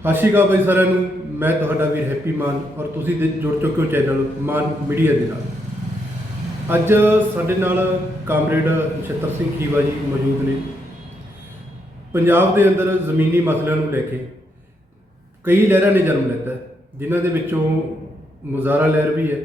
ਸਤਿ ਸ਼੍ਰੀ ਅਕਾਲ ਬਾਈ ਸਾਰਿਆਂ ਨੂੰ। ਮੈਂ ਤੁਹਾਡਾ ਵੀਰ ਹੈਪੀ ਮਾਨ ਔਰ ਤੁਸੀਂ ਦੇ- ਜੁੜ ਚੁੱਕੇ ਹੋ ਚੈਨਲ ਮਾਨ ਮੀਡੀਆ ਦੇ ਨਾਲ। ਅੱਜ ਸਾਡੇ ਨਾਲ ਕਾਮਰੇਡ ਨਛੱਤਰ ਸਿੰਘ ਖੀਵਾ ਜੀ ਮੌਜੂਦ ਨੇ। ਪੰਜਾਬ ਦੇ ਅੰਦਰ ਜ਼ਮੀਨੀ ਮਸਲਿਆਂ ਨੂੰ ਲੈ ਕੇ ਕਈ ਲਹਿਰਾਂ ਨੇ ਜਨਮ ਲਿੱਤਾ, ਜਿਨ੍ਹਾਂ ਦੇ ਵਿੱਚੋਂ ਮੁਜ਼ਾਰਾ ਲਹਿਰ ਵੀ ਹੈ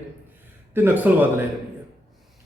ਤੇ ਨਕਸਲਵਾਦ ਲਹਿਰ ਵੀ ਹੈ।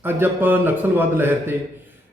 ਅੱਜ ਆਪਾਂ ਨਕਸਲਵਾਦ ਲਹਿਰ ਤੇ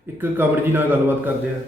ਇੱਕ ਕਾਮਰੇਡ ਜੀ ਨਾਲ ਗੱਲਬਾਤ ਕਰਦੇ ਹਾਂ।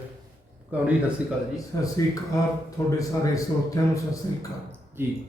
ਕਾਮਰ ਜੀ ਸਤਿ ਸ਼੍ਰੀ ਅਕਾਲ ਜੀ। ਸਤਿ ਸ੍ਰੀ ਅਕਾਲ ਤੁਹਾਡੇ ਸਾਰੇ ਸਰੋਤਿਆਂ ਨੂੰ ਸਤਿ ਸ੍ਰੀ ਅਕਾਲ। ਜੀ।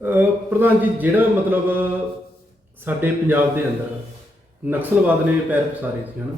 ਅਹ ਪ੍ਰਧਾਨ ਜੀ ਜਿਹੜਾ ਮਤਲਬ ਸਾਡੇ ਪੰਜਾਬ ਦੇ ਅੰਦਰ ਨਕਸਲਵਾਦ ਨੇ ਪੈਰ ਪਸਾਰੇ ਸੀ ਹਨਾ?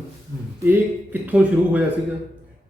ਇਹ ਕਿੱਥੋਂ ਸ਼ੁਰੂ ਹੋਇਆ ਸੀਗਾ?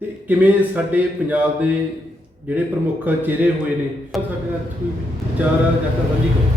ਤੇ ਕਿਵੇਂ ਸਾਡੇ ਪੰਜਾਬ ਦੇ ਜਿਹੜੇ ਪ੍ਰਮੁੱਖ ਚਿਹਰੇ ਹੋਏ ਨੇ ਸਾਡੇ ਨਾਲ ਕੋਈ ਵਿਚਾਰ ਆ ਜਾਂ ਸਾਂਝੀ ਕਰੋ।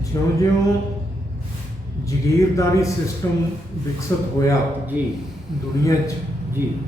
ਜਿਉਂ-ਜਿਉਂ ਜ਼ਗੀਰਦਾਰੀ ਸਿਸਟਮ ਵਿਕਸਿਤ ਹੋਇਆ ਜੀ। ਦੁਨੀਆ 'ਚ। ਜੀ।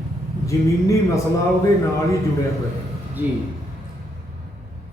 ਜ਼ਮੀਨੀ ਮਸਲਾ ਉਹਦੇ ਨਾਲ ਹੀ ਜੁੜਿਆ ਹੋਇਆ। ਜੀ।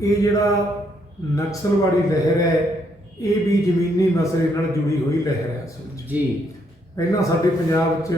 ਇਹ ਜਿਹੜਾ ਨਕਸਲਵਾੜੀ ਲਹਿਰ ਹੈ ਇਹ ਵੀ ਜ਼ਮੀਨੀ ਮਸਲੇ ਨਾਲ ਜੁੜੀ ਹੋਈ ਲਹਿਰ ਹੈ ਅਸਲ 'ਚ। ਜੀ। ਪਹਿਲਾਂ ਸਾਡੇ ਪੰਜਾਬ 'ਚ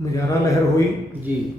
ਮੁਜ਼ਾਰਾ ਲਹਿਰ ਹੋਈ। ਜੀ।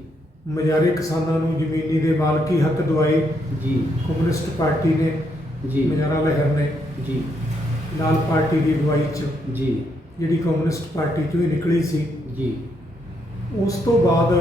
ਮੁਜ਼ਾਰੇ ਕਿਸਾਨਾਂ ਨੂੰ ਜ਼ਮੀਨੀ ਦੇ ਮਾਲਕੀ ਹੱਕ ਦਿਵਾਏ। ਜੀ। ਕਮਿਊਨਿਸਟ ਪਾਰਟੀ ਨੇ ਜੀ। ਮੁਜ਼ਾਰਾ ਲਹਿਰ ਨੇ। ਜੀ। ਲਾਲ ਪਾਰਟੀ ਦੀ ਅਗਵਾਈ 'ਚ ਜੀ। ਜਿਹੜੀ ਕਮਿਊਨਿਸਟ ਪਾਰਟੀ ਚੋਂ ਹੀ ਨਿਕਲੀ ਸੀ। ਜੀ। ਉਸ ਤੋਂ ਬਾਅਦ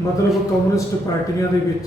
ਮਤਲਬ ਕਮਿਊਨਿਸਟ ਪਾਰਟੀਆਂ ਦੇ ਵਿੱਚ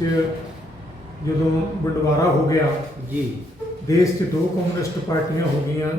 ਜਦੋਂ ਵੰਡਵਾਰਾ ਹੋ ਗਿਆ ਜੀ। ਦੇਸ਼ 'ਚ ਦੋ ਕਮਿਊਨਿਸਟ ਪਾਰਟੀਆਂ ਹੋ ਗਈਆਂ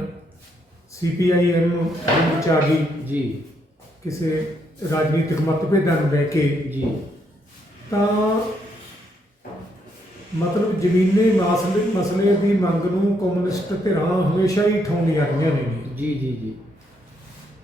ਸੀਪੀਆਈਐਮ ਵਿੱਚ ਆ ਗਈ ਜੀ। ਕਿਸੇ ਰਾਜਨੀਤਿਕ ਮਤਭੇਦਾਂ ਨੂੰ ਲੈ ਕੇ। ਜੀ। ਤਾਂ ਮਤਲਬ ਜ਼ਮੀਨੀ ਮਸਲੇ ਮਸਲੇ ਦੀ ਮੰਗ ਨੂੰ ਕਮਿਊਨਿਸਟ ਧਿਰਾਂ ਹਮੇਸ਼ਾ ਹੀ ਠਾਉਂਦੀਆਂ ਰਹੀਆਂ ਨੇ। ਜੀ ਜੀ ਜੀ।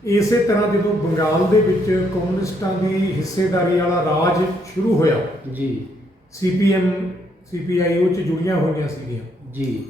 ਇਸੇ ਤਰ੍ਹਾਂ ਜਦੋਂ ਬੰਗਾਲ ਦੇ ਵਿੱਚ ਕਮਿਊਨਿਸਟਾਂ ਦੀ ਹਿੱਸੇਦਾਰੀ ਵਾਲਾ ਰਾਜ ਸ਼ੁਰੂ ਹੋਇਆ ਜੀ। ਸੀਪੀਐਮ ਸੀਪੀਆਈਓ ਚ ਜੁੜੀਆਂ ਹੋਈਆਂ ਸੀਗੀਆਂ। ਜੀ।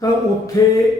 ਤਾਂ ਉੱਥੇ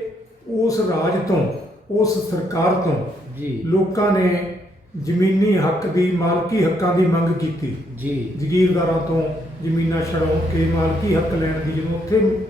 ਉਸ ਰਾਜ ਤੋਂ ਉਸ ਸਰਕਾਰ ਤੋਂ ਜੀ। ਲੋਕਾਂ ਨੇ ਜ਼ਮੀਨੀ ਹੱਕ ਦੀ ਮਾਲਕੀ ਹੱਕਾਂ ਦੀ ਮੰਗ ਕੀਤੀ। ਜੀ। ਜ਼ਗੀਰਦਾਰਾਂ ਤੋਂ ਜ਼ਮੀਨਾਂ ਛਡਾਉ ਕੇ ਮਾਲਕੀ ਹੱਕ ਲੈਣ ਦੀ ਜਦੋਂ ਉੱਥੇ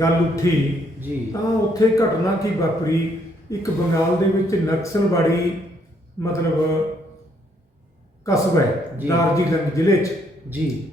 ਗੱਲ ਉੱਠੀ ਜੀ। ਤਾਂ ਉੱਥੇ ਘਟਨਾ ਕੀ ਵਾਪਰੀ? ਇੱਕ ਬੰਗਾਲ ਦੇ ਵਿੱਚ ਨਕਸਲਵਾੜੀ ਮਤਲਬ ਕਸਬਾ ਹੈ ਜੀ। ਦਾਰਜੀਲਿੰਗ ਜ਼ਿਲ੍ਹੇ 'ਚ। ਜੀ।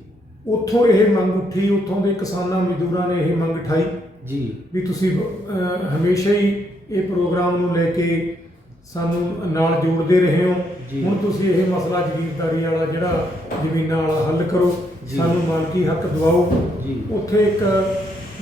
ਉੱਥੋਂ ਇਹ ਮੰਗ ਉੱਠੀ ਉੱਥੋਂ ਦੇ ਕਿਸਾਨਾਂ ਮਜ਼ਦੂਰਾਂ ਨੇ ਇਹ ਮੰਗ ਉਠਾਈ। ਜੀ। ਵੀ ਤੁਸੀਂ ਅਹ, ਹਮੇਸ਼ਾ ਹੀ ਇਹ ਪ੍ਰੋਗਰਾਮ ਨੂੰ ਲੈ ਕੇ ਸਾਨੂੰ ਨਾਲ ਜੋੜਦੇ ਰਹੇ ਹੋ। ਜੀ। ਹੁਣ ਤੁਸੀਂ ਇਹ ਮਸਲਾ ਜ਼ਮੀਨਦਾਰੀ ਵਾਲਾ ਜਿਹੜਾ ਜ਼ਮੀਨਾਂ ਵਾਲਾ ਹੱਲ ਕਰੋ। ਸਾਨੂੰ ਮਾਲਕੀ ਹੱਕ ਦਿਵਾਓ। ਜੀ। ਉੱਥੇ ਇੱਕ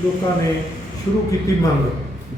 ਲੋਕਾਂ ਨੇ ਸ਼ੁਰੂ ਕੀਤੀ ਮੰਗ।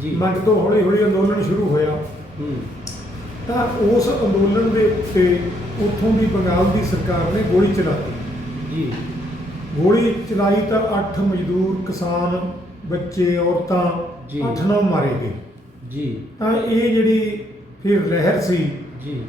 ਜੀ। ਮੰਗ ਤੋਂ ਹੌਲੀ ਹੌਲੀ ਅੰਦੋਲਨ ਸ਼ੁਰੂ ਹੋਇਆ। ਹੂੰ। ਤਾਂ ਉਸ ਅੰਦੋਲਨ ਦੇ ਉੱਤੇ ਉੱਥੋਂ ਦੀ ਬੰਗਾਲ ਦੀ ਸਰਕਾਰ ਨੇ ਗੋਲੀ ਚਲਾਈ ਜੀ। ਗੋਲੀ ਚਲਾਈ ਤਾਂ 8 ਮਜ਼ਦੂਰ ਕਿਸਾਨ ਬੱਚੇ ਔਰਤਾਂ ਜੀ। 8-9 ਮਾਰੇ ਗਏ। ਜੀ। ਤਾਂ ਇਹ ਜਿਹੜੀ ਫਿਰ ਲਹਿਰ ਸੀ ਜੀ।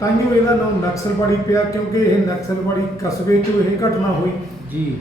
ਤਾਂਯੋ ਇਹਦਾ ਨਾਮ ਨਕਸਲਵਾੜੀ ਪਿਆ ਕਿਉਂਕਿ ਇਹ ਨਕਸਲਵਾੜੀ ਕਸਬੇ 'ਚੋਂ ਇਹ ਘਟਨਾ ਹੋਈ। ਜੀ।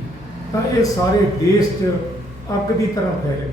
ਤਾਂ ਇਹ ਸਾਰੇ ਦੇਸ਼ 'ਚ ਅੱਗ ਦੀ ਤਰ੍ਹਾਂ ਫੈਲ ਗਈ।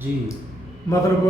ਜੀ। ਮਤਲਬ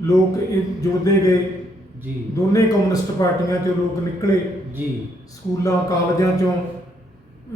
ਲੋਕ ਇਹ ਜੁੜਦੇ ਗਏ। ਜੀ। ਦੋਨੇ ਕਮਿਊਨਿਸਟ ਪਾਰਟੀਆਂ 'ਚੋਂ ਲੋਕ ਨਿਕਲੇ। ਜੀ। ਸਕੂਲਾਂ ਕਾਲਜਾਂ 'ਚੋਂ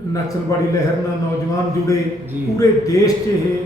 ਨਕਸਲਵਾੜੀ ਲਹਿਰ ਨਾਲ ਨੌਜਵਾਨ ਜੁੜੇ। ਜੀ। ਪੂਰੇ ਦੇਸ਼ 'ਚ ਇਹ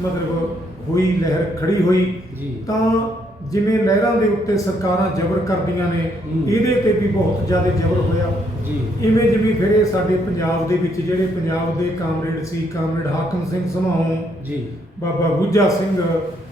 ਮਤਲਬ ਹੋਈ ਲਹਿਰ ਖੜੀ ਹੋਈ। ਜੀ। ਤਾਂ ਜਿਵੇਂ ਲਹਿਰਾਂ ਦੇ ਉੱਤੇ ਸਰਕਾਰਾਂ ਜ਼ਬਰ ਕਰਦੀਆਂ ਨੇ। ਇਹਦੇ ਤੇ ਵੀ ਬਹੁਤ ਜ਼ਿਆਦਾ ਜ਼ਬਰ ਹੋਇਆ। ਜੀ। ਇਵੇਂ ਜਿਵੇਂ ਫਿਰ ਇਹ ਸਾਡੇ ਪੰਜਾਬ ਦੇ ਵਿੱਚ ਜਿਹੜੇ ਪੰਜਾਬ ਦੇ ਕਾਮਰੇਡ ਸੀ ਕਾਮਰੇਡ ਹਾਕਮ ਸਿੰਘ ਸਮਾਉ ਜੀ। ਬਾਬਾ ਗੁੱਜਾ ਸਿੰਘ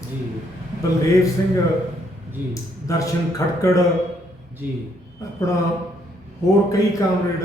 ਜੀ। ਬਲਦੇਵ ਸਿੰਘ ਜੀ। ਦਰਸ਼ਨ ਖਟਕੜ ਜੀ। ਆਪਣਾ ਹੋਰ ਕਈ ਕਾਮਰੇਡ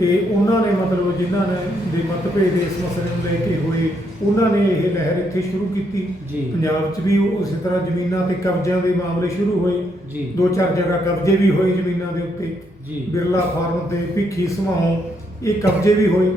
ਤੇ ਉਹਨਾਂ ਨੇ ਮਤਲਬ ਜਿਨ੍ਹਾਂ ਨੇ ਦੇ ਮਤਭੇਦ ਇਸ ਮਸਲੇ ਨੂੰ ਲੈ ਕੇ ਹੋਏ ਉਹਨਾਂ ਨੇ ਇਹ ਲਹਿਰ ਇੱਥੇ ਸ਼ੁਰੂ ਕੀਤੀ। ਜੀ। ਪੰਜਾਬ 'ਚ ਵੀ ਉਸੇ ਤਰ੍ਹਾਂ ਜ਼ਮੀਨਾਂ ਤੇ ਕਬਜ਼ਿਆਂ ਦੇ ਮਾਮਲੇ ਸ਼ੁਰੂ ਹੋਏ। ਜੀ। ਦੋ ਚਾਰ ਜਗ੍ਹਾ ਕਬਜ਼ੇ ਵੀ ਹੋਏ ਜ਼ਮੀਨਾਂ ਦੇ ਉੱਤੇ। ਜੀ। ਬਿਰਲਾ ਫਾਰਮ ਤੇ ਭਿੱਖੀ ਸਮਾਉ ਇਹ ਕਬਜ਼ੇ ਵੀ ਹੋਏ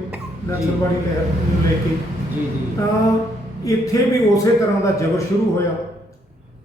ਨਸਲਵਾੜੀ ਲਹਿਰ ਨੂੰ ਲੈ ਕੇ। ਜੀ ਜੀ। ਤਾਂ ਇੱਥੇ ਵੀ ਉਸੇ ਤਰ੍ਹਾਂ ਦਾ ਜ਼ਬਰ ਸ਼ੁਰੂ ਹੋਇਆ।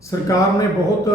ਸਰਕਾਰ ਨੇ ਬਹੁਤ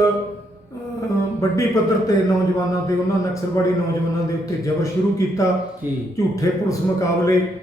ਵੱਡੀ ਪੱਧਰ ਤੇ ਨੌਜਵਾਨਾਂ ਤੇ ਉਹਨਾਂ ਨਕਸਲਵਾੜੀ ਨੌਜਵਾਨਾਂ ਦੇ ਉੱਤੇ ਜ਼ਬਰ ਸ਼ੁਰੂ ਕੀਤਾ। ਝੂਠੇ ਪੁਲਿਸ ਮੁਕਾਬਲੇ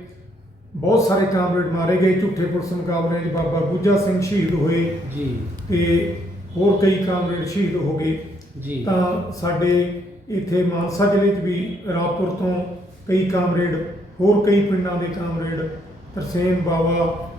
ਬਹੁਤ ਸਾਰੇ ਕਾਮਰੇਡ ਮਾਰੇ ਗਏ। ਝੂਠੇ ਪੁਲਿਸ ਮੁਕਾਬਲੇ 'ਚ ਬਾਬਾ ਗੁੱਜਾ ਸਿੰਘ ਸ਼ਹੀਦ ਹੋਏ ਜੀ। ਤੇ ਹੋਰ ਕਈ ਕਾਮਰੇਡ ਸ਼ਹੀਦ ਹੋ ਗਏ। ਜੀ। ਤਾਂ ਸਾਡੇ ਇੱਥੇ ਮਾਨਸਾ ਜ਼ਿਲ੍ਹੇ 'ਚ ਵੀ ਰਾਪੁਰ ਤੋਂ ਕਈ ਕਾਮਰੇਡ ਹੋਰ ਕਈ ਪਿੰਡਾਂ ਦੇ ਕਾਮਰੇਡ ਤਰਸੇਮ ਬਾਵਾ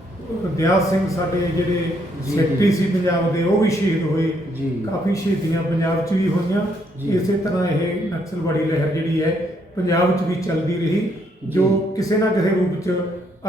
ਦਿਆਲ ਸਿੰਘ ਸਾਡੇ ਜਿਹੜੇ ਜੀ, ਸੈਕਟਰੀ। ਸੀ ਪੰਜਾਬ ਦੇ ਉਹ ਵੀ ਸ਼ਹੀਦ ਹੋਏ ਜੀ ਕਾਫੀ ਸ਼ਹੀਦੀਆਂ ਪੰਜਾਬ 'ਚ ਵੀ ਹੋਈਆਂ ਜੀ। ਇਸੇ ਤਰ੍ਹਾਂ ਇਹ ਨਕਸਲਵਾੜੀ ਲਹਿਰ ਜਿਹੜੀ ਹੈ ਪੰਜਾਬ 'ਚ ਵੀ ਚੱਲਦੀ ਰਹੀ ਜੋ ਜੀ। ਕਿਸੇ ਨਾ ਕਿਸੇ ਰੂਪ 'ਚ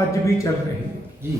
ਅੱਜ ਵੀ ਚੱਲ ਰਹੀ ਹੈ ਜੀ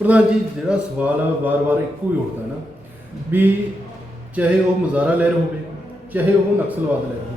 ਪ੍ਰਧਾਨ ਜੀ ਜਿਹੜਾ ਸਵਾਲ ਆ ਵਾਰ-ਵਾਰ ਇੱਕੋ ਹੀ ਉੱਠਦਾ ਨਾ ਵੀ ਚਾਹੇ ਉਹ ਮਜ਼ਾਰਾ ਲਹਿਰ ਹੋਵੇ ਚਾਹੇ ਉਹ ਨਕਸਲਵਾਦ ਲਹਿਰ ਹੋਵੇ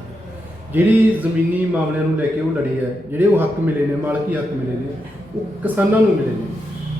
ਜਿਹੜੀ ਜ਼ਮੀਨੀ ਮਾਮਲਿਆਂ ਨੂੰ ਲੈ ਕੇ ਉਹ ਲੜੀ ਹੈ ਜਿਹੜੇ ਉਹ ਹੱਕ ਮਿਲੇ ਨੇ ਮਾਲਕੀ ਹੱਕ ਮਿਲੇ ਨੇ ਉਹ ਕਿਸਾਨਾਂ ਨੂੰ ਮਿਲੇ ਨੇ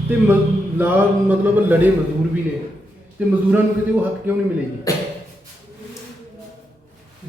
ਤੇ ਮ- ਲਾ ਮਤਲਬ ਲੜੇ ਮਜ਼ਦੂਰ ਵੀ ਨੇ। ਤੇ ਮਜ਼ਦੂਰਾਂ ਨੂੰ ਕਿਤੇ ਉਹ ਹੱਕ ਕਿਉਂ ਨਹੀਂ ਮਿਲੇ ਜੀ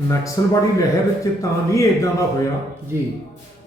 ਨਕਸਲਵਾੜੀ ਲਹਿਰ 'ਚ ਤਾਂ ਨਹੀਂ ਇਦਾਂ ਦਾ ਹੋਇਆ। ਜੀ।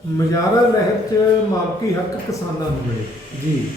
ਮਜਾਰਾ ਲਹਿਰ 'ਚ ਮਾਲਕੀ ਹੱਕ ਕਿਸਾਨਾਂ ਨੂੰ ਮਿਲੇ। ਜੀ।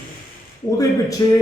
ਉਹਦੇ ਪਿੱਛੇ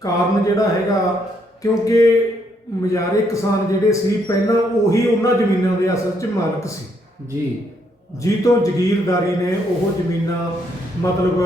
ਕਾਰਨ ਜਿਹੜਾ ਹੈਗਾ ਕਿਉਂਕਿ ਮਜਾਰੇ ਕਿਸਾਨ ਜਿਹੜੇ ਸੀ ਪਹਿਲਾਂ ਉਹੀ ਉਹਨਾਂ ਜ਼ਮੀਨਾਂ ਦੇ ਅਸਲ 'ਚ ਮਾਲਕ ਸੀ। ਜੀ। ਜੀ ਤੋਂ ਜ਼ਗੀਰਦਾਰੀ ਨੇ ਉਹ ਜ਼ਮੀਨਾਂ ਮਤਲਬ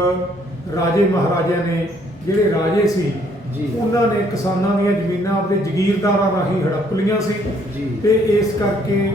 ਰਾਜੇ ਮਹਾਰਾਜਿਆਂ ਨੇ ਜਿਹੜੇ ਰਾਜੇ ਸੀ ਜੀ। ਉਹਨਾਂ ਨੇ ਕਿਸਾਨਾਂ ਦੀਆਂ ਜ਼ਮੀਨਾਂ ਆਪਣੇ ਜ਼ਗੀਰਦਾਰਾਂ ਰਾਹੀਂ ਹੜੱਪ ਲਈਆਂ ਸੀ ਜੀ। ਤੇ ਇਸ ਕਰਕੇ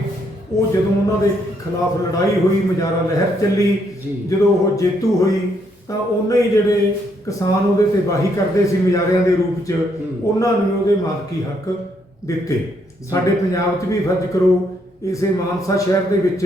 ਉਹ ਜਦੋਂ ਉਹਨਾਂ ਦੇ ਖਿਲਾਫ ਲੜਾਈ ਹੋਈ ਮਜਾਰਾ ਲਹਿਰ ਚੱਲੀ। ਜਦੋਂ ਉਹ ਜੇਤੂ ਹੋਈ ਤਾਂ ਉਹਨੇ ਹੀ ਜਿਹੜੇ ਕਿਸਾਨ ਉਹਦੇ ਤੇ ਵਾਹੀ ਕਰਦੇ ਸੀ ਮਜਾਰਿਆਂ ਦੇ ਰੂਪ 'ਚ। ਉਹਨਾਂ ਨੂੰ ਉਹਦੇ ਮਾਲਕੀ ਹੱਕ ਦਿੱਤੇ ਸਾਡੇ ਪੰਜਾਬ 'ਚ ਵੀ ਫਰਜ਼ ਕਰੋ ਇਸੇ ਮਾਨਸਾ ਸ਼ਹਿਰ ਦੇ ਵਿੱਚ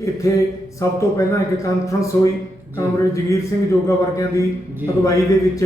ਇੱਥੇ ਸਭ ਤੋਂ ਪਹਿਲਾਂ ਇੱਕ ਕਾਨਫਰੰਸ ਹੋਈ ਕਾਮਰੇਡ ਜਗੀਰ ਸਿੰਘ ਜੋਗਾ ਵਰਗਿਆਂ ਦੀ। ਅਗਵਾਈ ਦੇ ਵਿੱਚ।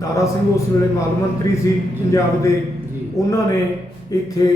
ਦਾਰਾ ਸਿੰਘ ਉਸ ਵੇਲੇ ਮਾਲ ਮੰਤਰੀ ਸੀ ਪੰਜਾਬ ਦੇ। ਉਹਨਾਂ ਨੇ ਇੱਥੇ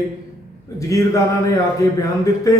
ਜਗੀਰਦਾਰਾਂ ਨੇ ਆ ਕੇ ਬਿਆਨ ਦਿੱਤੇ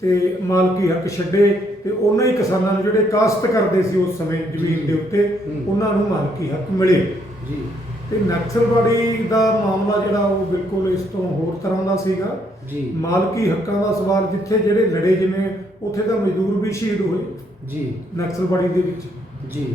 ਤੇ ਮਾਲਕੀ ਹੱਕ ਛੱਡੇ ਤੇ ਉਹਨਾਂ ਹੀ ਕਿਸਾਨਾਂ ਨੂੰ ਜਿਹੜੇ ਕਾਸ਼ਤ ਕਰਦੇ ਸੀ ਉਸ ਸਮੇਂ ਜ਼ਮੀਨ। ਦੇ ਉੱਤੇ। ਉਹਨਾਂ ਨੂੰ ਮਾਲਕੀ ਹੱਕ ਮਿਲੇ ਜੀ ਤੇ ਨਕਸਲਵਾੜੀ ਦਾ ਮਾਮਲਾ ਜਿਹੜਾ ਉਹ ਬਿਲਕੁਲ ਇਸ ਤੋਂ ਹੋਰ ਤਰ੍ਹਾਂ ਦਾ ਸੀਗਾ ਜੀ ਮਾਲਕੀ ਹੱਕਾਂ ਦਾ ਸਵਾਲ ਜਿੱਥੇ ਜਿਹੜੇ ਲੜੇ ਜਿਵੇਂ ਉੱਥੇ ਤਾਂ ਮਜ਼ਦੂਰ ਵੀ ਸ਼ਹੀਦ ਹੋਏ ਜੀ। ਨਕਸਲਵਾੜੀ ਦੇ ਵਿੱਚ। ਜੀ।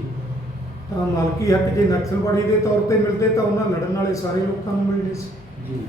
ਤਾਂ ਮਾਲਕੀ ਹੱਕ ਜੇ ਨਕਸਲਵਾੜੀ ਦੇ ਤੌਰ ਤੇ ਮਿਲਦੇ ਤਾਂ ਉਹਨਾਂ ਲੜਨ ਵਾਲੇ ਸਾਰੇ ਲੋਕਾਂ ਨੂੰ ਮਿਲਣੇ ਸੀ। ਜੀ।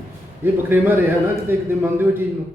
ਇਹ ਬਖਰੇਵਾ ਰਿਹਾ ਨਾ ਕਿਤੇ ਕਿਤੇ ਮੰਨਦੇ ਹੋ ਚੀਜ਼ ਨੂੰ?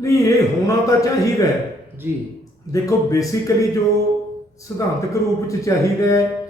ਨਹੀਂ ਇਹ ਹੋਣਾ ਤਾਂ ਚਾਹੀਦਾ ਹੈ। ਜੀ। ਦੇਖੋ ਬੇਸਿਕਲੀ ਜੋ ਸਿਧਾਂਤਕ ਰੂਪ ਚ ਚਾਹੀਦਾ ਹੈ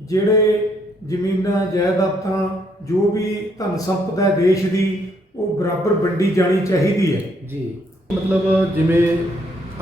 ਜਿਹੜੇ ਜ਼ਮੀਨਾਂ ਜਾਇਦਾਦਾਂ ਜੋ ਵੀ ਧਨ ਸੰਪਦਾ ਹੈ ਦੇਸ਼ ਦੀ ਉਹ ਬਰਾਬਰ ਵੰਡੀ ਜਾਣੀ ਚਾਹੀਦੀ ਹੈ। ਜੀ। ਮਤਲਬ ਜਿਵੇਂ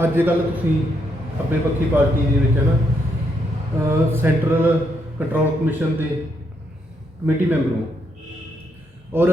ਅੱਜ ਕੱਲ ਤੁਸੀਂ ਆਪਣੇ ਪੱਖੀ ਪਾਰਟੀ ਦੇ ਵਿੱਚ ਹੈ ਨਾ ਸੈਂਟਰਲ ਕੰਟਰੋਲ ਕਮਿਸ਼ਨ ਦੇ ਕਮੇਟੀ ਮੈਂਬਰ ਹੋ। ਔਰ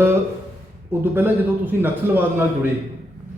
ਉਦੋਂ ਪਹਿਲਾਂ ਜਦੋਂ ਤੁਸੀਂ ਨਕਸਲਵਾਦ ਨਾਲ ਜੁੜੇ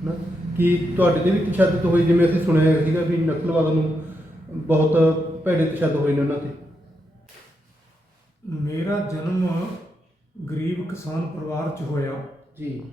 ਨਾ ਕਿ ਤੁਹਾਡੇ ਤੇ ਵੀ ਤਸ਼ੱਦਦ ਹੋਈ ਜਿਵੇਂ ਅਸੀਂ ਸੁਣਿਆ ਸੀਗਾ ਵੀ ਨਕਸਲਵਾਦ ਨੂੰ ਬਹੁਤ ਭੈੜੇ ਤਸ਼ੱਦਦ ਹੋਏ ਨੇ ਉਹਨਾਂ ਤੇ। ਮੇਰਾ ਜਨਮ ਗਰੀਬ ਕਿਸਾਨ ਪਰਿਵਾਰ ਚ ਹੋਇਆ। ਜੀ।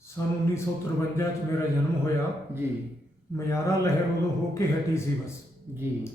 ਸਨ 1953 ਚ ਮੇਰਾ ਜਨਮ ਹੋਇਆ। ਜੀ। ਮਿਆਰਾ ਲਹਿਰ ਉਦੋਂ ਹੋ ਕੇ ਹਟੀ ਸੀ ਬਸ। ਜੀ।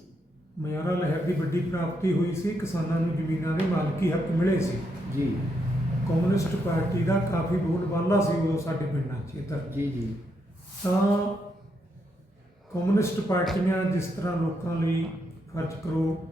ਮਿਆਰਾ ਲਹਿਰ ਦੀ ਵੱਡੀ ਪ੍ਰਾਪਤੀ ਹੋਈ ਸੀ ਕਿਸਾਨਾਂ ਨੂੰ ਜ਼ਮੀਨਾਂ ਦੇ ਮਾਲਕੀ ਹੱਕ ਮਿਲੇ ਸੀ। ਜੀ। ਕਮਿਊਨਿਸਟ ਪਾਰਟੀ ਦਾ ਕਾਫੀ ਬੋਲਬਾਲਾ ਸੀ ਉਦੋਂ ਸਾਡੇ ਪਿੰਡਾਂ 'ਚ ਇੱਧਰ। ਜੀ ਜੀ। ਤਾਂ ਕਮਿਊਨਿਸਟ ਪਾਰਟੀਆਂ ਜਿਸ ਤਰ੍ਹਾਂ ਲੋਕਾਂ ਲਈ ਖਰਚ ਕਰੋ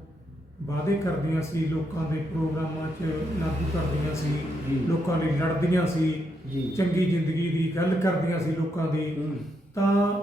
ਵਾਅਦੇ ਕਰਦੀਆਂ ਸੀ ਲੋਕਾਂ ਦੇ ਪ੍ਰੋਗਰਾਮਾਂ 'ਚ ਲਾਗੂ ਕਰਦੀਆਂ ਸੀ। ਲੋਕਾਂ ਲਈ ਲੜਦੀਆਂ ਸੀ ਜੀ। ਚੰਗੀ ਜ਼ਿੰਦਗੀ ਦੀ ਗੱਲ ਕਰਦੀਆਂ ਸੀ ਲੋਕਾਂ ਦੀ। ਤਾਂ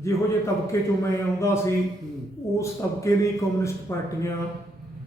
ਜਿਹੋ ਜਿਹੇ ਤਬਕੇ 'ਚੋਂ ਮੈਂ ਆਉਂਦਾ ਸੀ। ਉਸ ਤਬਕੇ ਲਈ ਕਮਿਊਨਿਸਟ ਪਾਰਟੀਆਂ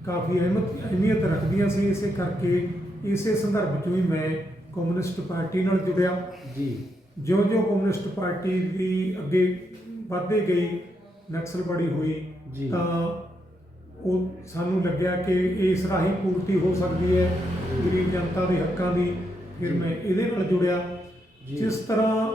ਕਾਫੀ ਅਹਿਮਤ ਅਹਿਮੀਅਤ ਰੱਖਦੀਆਂ ਸੀ ਇਸੇ ਕਰਕੇ ਇਸੇ ਸੰਦਰਭ 'ਚੋਂ ਹੀ ਮੈਂ ਕਮਿਊਨਿਸਟ ਪਾਰਟੀ ਨਾਲ ਜੁੜਿਆ ਜੀ ਜਿਉਂ-ਜਿਉਂ ਕਮਿਊਨਿਸਟ ਪਾਰਟੀ ਦੀ ਅੱਗੇ ਵੱਧਦੀ ਗਈ ਨਕਸਲਬਾੜੀ ਹੋਈ। ਤਾਂ ਉਹ ਸਾਨੂੰ ਲੱਗਿਆ ਕਿ ਇਸ ਰਾਹੀਂ ਪੂਰਤੀ ਹੋ ਸਕਦੀ ਹੈ ਗਰੀਬ ਜਨਤਾ ਦੇ ਹੱਕਾਂ ਦੀ ਫਿਰ ਮੈਂ ਇਹਦੇ ਨਾਲ ਜੁੜਿਆ। ਜਿਸ ਤਰ੍ਹਾਂ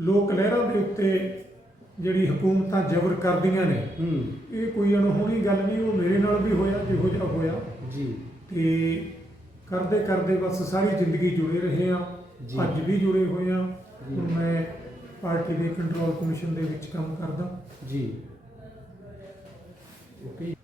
ਲੋਕ ਲਹਿਰਾਂ ਦੇ ਉੱਤੇ ਜਿਹੜੀ ਹਕੂਮਤਾਂ ਜ਼ਬਰ ਕਰਦੀਆਂ ਨੇ ਹੂੰ। ਇਹ ਕੋਈ ਅਣਹੋਣੀ ਗੱਲ ਨਹੀਂ ਉਹ ਮੇਰੇ ਨਾਲ ਵੀ ਹੋਇਆ ਜਿਹੋ ਜਿਹਾ ਹੋਇਆ। ਜੀ। ਤੇ ਕਰਦੇ ਕਰਦੇ ਬਸ ਸਾਰੀ ਜ਼ਿੰਦਗੀ ਜੁੜੇ ਰਹੇ ਆ ਜੀ। ਅੱਜ ਵੀ ਜੁੜੇ ਹੋਏ ਆ। ਹੁਣ ਮੈਂ ਪਾਰਟੀ ਦੇ ਕੰਟਰੋਲ ਕਮਿਸ਼ਨ ਦੇ ਵਿੱਚ ਕੰਮ ਕਰਦਾ। ਜੀ। ਓਕੇ।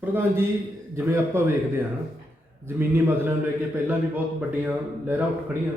ਪ੍ਰਧਾਨ ਜੀ ਜਿਵੇਂ ਆਪਾਂ ਵੇਖਦੇ ਹਾਂ ਜ਼ਮੀਨੀ ਮਸਲਿਆਂ ਨੂੰ ਲੈ ਕੇ ਪਹਿਲਾਂ ਵੀ ਬਹੁਤ ਵੱਡੀਆਂ ਲਹਿਰਾਂ ਉੱਠ ਖੜੀਆਂ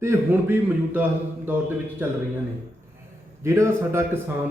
ਤੇ ਹੁਣ ਵੀ ਮੌਜੂਦਾ ਦੌਰ ਦੇ ਵਿੱਚ ਚੱਲ ਰਹੀਆਂ ਨੇ। ਜਿਹੜਾ ਸਾਡਾ ਕਿਸਾਨ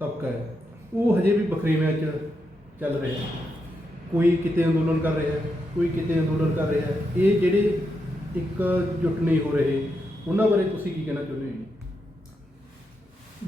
ਤਬਕਾ ਹੈ ਉਹ ਹਜੇ ਵੀ ਬਖਰੇਵਿਆਂ 'ਚ ਚੱਲ ਰਿਹਾ ਹੈ। ਕੋਈ ਕਿਤੇ ਅੰਦੋਲਨ ਕਰ ਰਿਹਾ ਹੈ ਕੋਈ ਕਿਤੇ ਅੰਦੋਲਨ ਕਰ ਰਿਹਾ ਹੈ। ਇਹ ਜਿਹੜੇ ਇੱਕ ਜੁਟ ਨਹੀਂ ਹੋ ਰਹੇ ਉਹਨਾਂ ਬਾਰੇ ਤੁਸੀਂ ਕੀ ਕਹਿਣਾ ਚਾਹੁੰਦੇ ਹੋ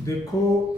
ਦੇਖੋ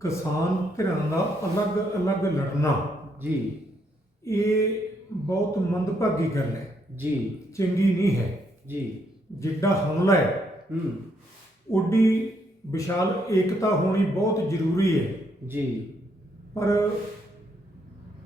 ਕਿਸਾਨ ਧਿਰਾਂ ਦਾ ਅਲੱਗ-ਅਲੱਗ ਲੜਨਾ। ਜੀ। ਇਹ ਬਹੁਤ ਮੰਦਭਾਗੀ ਗੱਲ ਹੈ। ਜੀ। ਚੰਗੀ ਨਹੀਂ ਹੈ। ਜੀ। ਜਿੱਡਾ ਹਮਲਾ ਹੈ ਹੂੰ। ਓਡੀ ਵਿਸ਼ਾਲ ਏਕਤਾ ਹੋਣੀ ਬਹੁਤ ਜ਼ਰੂਰੀ ਹੈ। ਜੀ। ਪਰ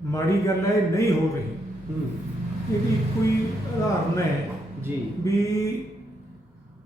ਮਾੜੀ ਗੱਲ ਹੈ ਇਹ ਨਹੀਂ ਹੋ ਰਹੀ ਹੂੰ। ਇਹਦੀ ਕੋਈ ਉਦਾਹਰਨ ਹੈ ਜੀ। ਵੀ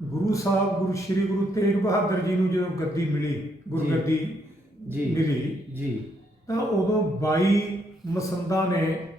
ਗੁਰੂ ਸਾਹਿਬ ਗੁਰੂ ਸ੍ਰੀ ਗੁਰੂ ਤੇਗ ਬਹਾਦਰ ਜੀ ਨੂੰ ਜਦੋਂ ਗੱਦੀ ਮਿਲੀ ਗੁਰਗੱਦੀ ਜੀ। ਮਿਲੀ ਜੀ। ਤਾਂ ਉਦੋਂ 22 ਮਸੰਦਾਂ ਨੇ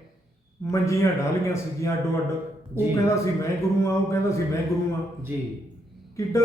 ਮੰਜੀਆਂ ਢਾਲੀਆਂ ਸੀਗੀਆਂ ਅੱਡੋ ਅੱਡ ਉਹ। ਕਹਿੰਦਾ ਸੀ ਮੈਂ ਗੁਰੂ ਆ ਉਹ ਕਹਿੰਦਾ ਸੀ ਮੈਂ ਗੁਰੂ ਆ ਜੀ। ਕਿੱਡਾ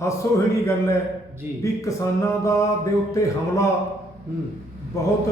ਹਾਸੋਹੀਣੀ ਗੱਲ ਹੈ ਜੀ। ਵੀ ਕਿਸਾਨਾਂ ਦਾ ਦੇ ਉੱਤੇ ਹਮਲਾ ਹੂੰ। ਬਹੁਤ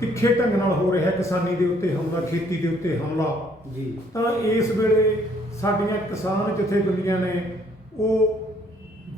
ਤਿੱਖੇ ਢੰਗ ਨਾਲ ਹੋ ਰਿਹਾ ਹੈ ਕਿਸਾਨੀ ਦੇ ਉੱਤੇ ਹਮਲਾ ਖੇਤੀ ਦੇ ਉੱਤੇ ਹਮਲਾ। ਜੀ। ਤਾਂ ਇਸ ਵੇਲੇ ਸਾਡੀਆਂ ਕਿਸਾਨ ਜਥੇਬੰਦੀਆਂ ਨੇ ਉਹ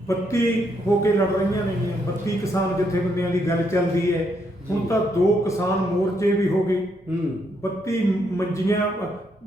32 ਹੋ ਕੇ ਲੜ ਰਹੀਆਂ ਨੇ 32 ਕਿਸਾਨ ਜਥੇਬੰਦੀਆਂ ਦੀ ਗੱਲ ਚੱਲਦੀ ਹੈ ਹੁਣ। ਤਾਂ ਦੋ ਕਿਸਾਨ ਮੋਰਚੇ ਵੀ ਹੋ ਗਏ। ਹੂੰ। 32 ਮੰਜੀਆਂ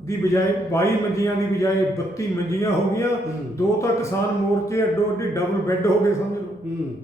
ਦੀ ਬਜਾਏ 22 ਮੰਜੀਆਂ ਦੀ ਬਜਾਏ 32 ਮੰਜੀਆਂ ਹੋ ਗਈਆਂ। ਦੋ ਤਾਂ ਕਿਸਾਨ ਮੋਰਚੇ ਅੱਡੋ ਅੱਡੀ ਡਬਲ ਬੈੱਡ ਹੋ ਗਏ ਸਮਝ ਲਓ। ਹੂੰ।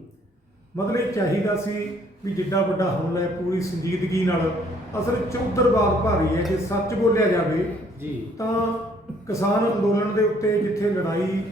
ਮਤਲਬ ਇਹ ਚਾਹੀਦਾ ਸੀ ਵੀ ਜਿੱਡਾ ਵੱਡਾ ਹਮਲਾ ਹੈ ਪੂਰੀ ਸੰਜੀਦਗੀ ਨਾਲ। ਅਸਲ ਚੌਧਰਵਾਦ ਭਾਰੀ ਹੈ ਜੇ ਸੱਚ ਬੋਲਿਆ ਜਾਵੇ ਜੀ। ਤਾਂ ਕਿਸਾਨ ਅੰਦੋਲਨ ਦੇ ਉੱਤੇ ਜਿੱਥੇ ਲੜਾਈ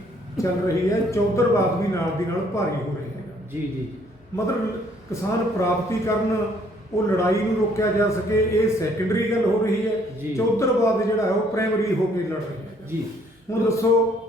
ਚੱਲ ਰਹੀ ਹੈ ਚੌਧਰਵਾਦ ਵੀ ਨਾਲ ਦੀ ਨਾਲ ਭਾਰੀ ਹੋ ਰਿਹਾ ਹੈ ਜੀ ਜੀ। ਮਤਲਬ ਕਿਸਾਨ ਪ੍ਰਾਪਤੀ ਕਰਨ ਉਹ ਲੜਾਈ ਨੂੰ ਰੋਕਿਆ ਜਾ ਸਕੇ ਇਹ ਸੈਕੰਡਰੀ ਗੱਲ ਹੋ ਰਹੀ ਜੀ। ਹੈ ਚੌਧਰਵਾਦ ਜਿਹੜਾ ਹੈ ਉਹ ਪ੍ਰਾਇਮਰੀ ਹੋ ਕੇ ਲੜ ਰਹੀ ਹੈ। ਜੀ। ਹੁਣ ਦੱਸੋ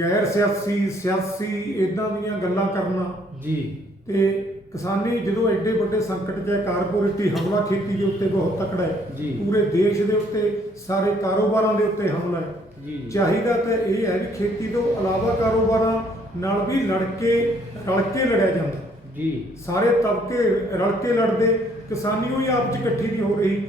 ਗੈਰ ਸਿਆਸੀ ਸਿਆਸੀ ਇਦਾਂ ਦੀਆਂ ਗੱਲਾਂ ਕਰਨਾ। ਜੀ। ਤੇ ਕਿਸਾਨੀ ਜਦੋਂ ਐਡੇ ਵੱਡੇ ਸੰਕਟ ਹੈ ਕਾਰਪੋਰੇਟੀ ਹਮਲਾ ਖੇਤੀ ਦੇ ਉੱਤੇ ਬਹੁਤ ਤਕੜਾ ਹੈ। ਜੀ। ਪੂਰੇ ਦੇਸ਼ ਦੇ ਉੱਤੇ ਸਾਰੇ ਕਾਰੋਬਾਰਾਂ ਦੇ ਉੱਤੇ ਹਮਲਾ ਹੈ। ਜੀ। ਚਾਹੀਦਾ ਤਾਂ ਇਹ ਹੈ ਵੀ ਖੇਤੀ ਤੋਂ ਇਲਾਵਾ ਕਾਰੋਬਾਰਾਂ ਨਾਲ ਵੀ ਲੜ ਕੇ ਰਲ ਕੇ ਲੜਿਆ ਜਾਂਦਾ। ਜੀ। ਸਾਰੇ ਤਬਕੇ ਰਲ ਕੇ ਲੜਦੇ ਕਿਸਾਨੀ ਹੋਈ ਆਪ 'ਚ ਇਕੱਠੀ ਨਹੀਂ ਹੋ ਰਹੀ।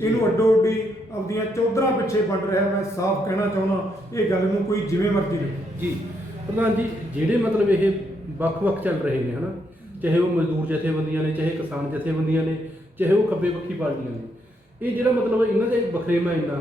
ਇਹਨੂੰ ਅੱਡੋ ਅੱਡੀ ਆਪਦੀਆਂ ਚੌਧਰਾਂ ਪਿੱਛੇ ਵੰਡ ਰਿਹਾ ਮੈਂ ਸਾਫ਼ ਕਹਿਣਾ ਚਾਹੁੰਦਾ ਇਹ ਗੱਲ ਨੂੰ ਕੋਈ ਜਿਵੇਂ ਮਰਜ਼ੀ ਲੈ ਜੀ। ਪ੍ਰਧਾਨ ਜੀ ਜਿਹੜੇ ਮਤਲਬ ਇਹ ਵੱਖ-ਵੱਖ ਚੱਲ ਰਹੇ ਨੇ ਹਨਾ? ਚਾਹੇ ਉਹ ਮਜ਼ਦੂਰ ਜਥੇਬੰਦੀਆਂ ਨੇ ਚਾਹੇ ਕਿਸਾਨ ਜਥੇਬੰਦੀਆਂ ਨੇ ਚਾਹੇ ਉਹ ਖੱਬੇ ਪੱਖੀ ਪਾਰਟੀਆਂ ਨੇ। ਇਹ ਜਿਹੜਾ ਮਤਲਬ ਇਹਨਾਂ ਦੇ ਵਖਰੇਵਾਂ ਇੰਨਾ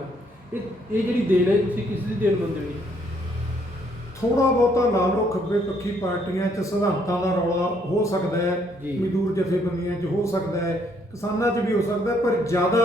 ਇਹ ਇਹ ਜਿਹੜੀ ਦੇਣ ਹੈ ਤੁਸੀਂ ਕਿਸ ਦੀ ਦੇਣ ਮੰਨਦੇ ਹੋ? ਥੋੜਾ ਬਹੁਤਾ ਲਾਲ ਰੋ ਖੱਬੇ ਪੱਖੀ ਪਾਰਟੀਆਂ 'ਚ ਸਿਧਾਂਤਾਂ ਦਾ ਰੌਲਾ ਹੋ ਸਕਦਾ ਹੈ। ਮਜ਼ਦੂਰ ਜਥੇਬੰਦੀਆਂ 'ਚ ਹੋ ਸਕਦਾ ਹੈ ਕਿਸਾਨਾਂ 'ਚ ਵੀ ਹੋ ਸਕਦਾ ਪਰ ਜ਼ਿਆਦਾ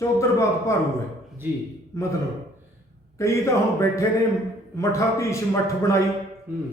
ਚੌਧਰਵਾਦ ਭਾਰੂ ਹੈ। ਜੀ। ਮਤਲਬ ਕਈ ਤਾਂ ਹੁਣ ਬੈਠੇ ਨੇ ਮਠਾ ਧੀਸ਼ ਮੱਠ ਬਣਾਈ।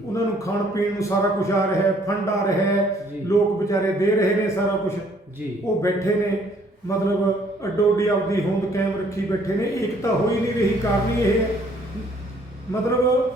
ਉਹਨਾਂ ਨੂੰ ਖਾਣ ਪੀਣ ਨੂੰ ਸਾਰਾ ਕੁਝ ਆ ਰਿਹਾ ਹੈ ਫੰਡ ਆ ਰਿਹਾ ਹੈ। ਲੋਕ ਵਿਚਾਰੇ ਦੇ ਰਹੇ ਨੇ ਸਾਰਾ ਕੁਝ ਜੀ। ਉਹ ਬੈਠੇ ਨੇ ਮਤਲਬ ਅੱਡੋ ਅੱਡੀ ਆਪਦੀ ਹੋਂਦ ਕਾਇਮ ਰੱਖੀ ਬੈਠੇ ਨੇ। ਏਕਤਾ ਹੋ ਹੀ ਨਹੀਂ ਰਹੀ ਕਾਰਨ ਇਹ ਹੈ। ਮਤਲਬ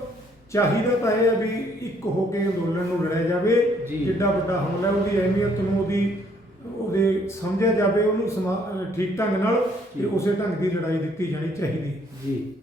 ਚਾਹੀਦਾ ਤਾਂ ਇਹ ਹੈ ਵੀ ਇੱਕ ਹੋ ਕੇ ਅੰਦੋਲਨ ਨੂੰ ਲੜਿਆ ਜਾਵੇ। ਜਿੱਡਾ ਵੱਡਾ ਹਮਲਾ ਉਹਦੀ ਅਹਿਮੀਅਤ ਨੂੰ ਉਹਦੀ ਉਹਦੇ ਸਮਝਿਆ ਜਾਵੇ ਉਹਨੂੰ ਸਮਾ- ਠੀਕ ਢੰਗ ਨਾਲ ਤੇ। ਉਸੇ ਢੰਗ ਦੀ ਲੜਾਈ ਦਿੱਤੀ ਜਾਣੀ ਚਾਹੀਦੀ। ਹੈ ਜੀ।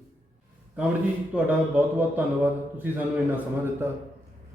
ਕਾਮਰ ਜੀ ਤੁਹਾਡਾ ਬਹੁਤ-ਬਹੁਤ ਧੰਨਵਾਦ। ਤੁਸੀਂ ਸਾਨੂੰ ਇੰਨਾ ਸਮਾਂ ਦਿੱਤਾ।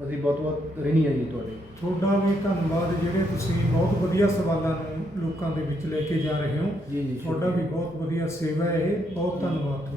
ਅਸੀਂ ਬਹੁਤ-ਬਹੁਤ ਰਹਿਣੀ ਹੈ ਜੀ ਤੁਹਾਡੇ। ਤੁਹਾਡਾ ਵੀ ਧੰਨਵਾਦ ਜਿਹੜੇ ਤੁਸੀਂ ਬਹੁਤ ਵਧੀਆ ਸਵਾਲਾਂ ਨੂੰ ਲੋਕਾਂ ਦੇ ਵਿੱਚ ਲੈ ਕੇ ਜਾ ਰਹੇ ਹੋ। ਜੀ ਜੀ ਤੁਹਾਡਾ ਵੀ ਬਹੁਤ ਵਧੀਆ ਸੇਵਾ ਹੈ। ਇਹ ਬਹੁਤ ਧੰਨਵਾਦ।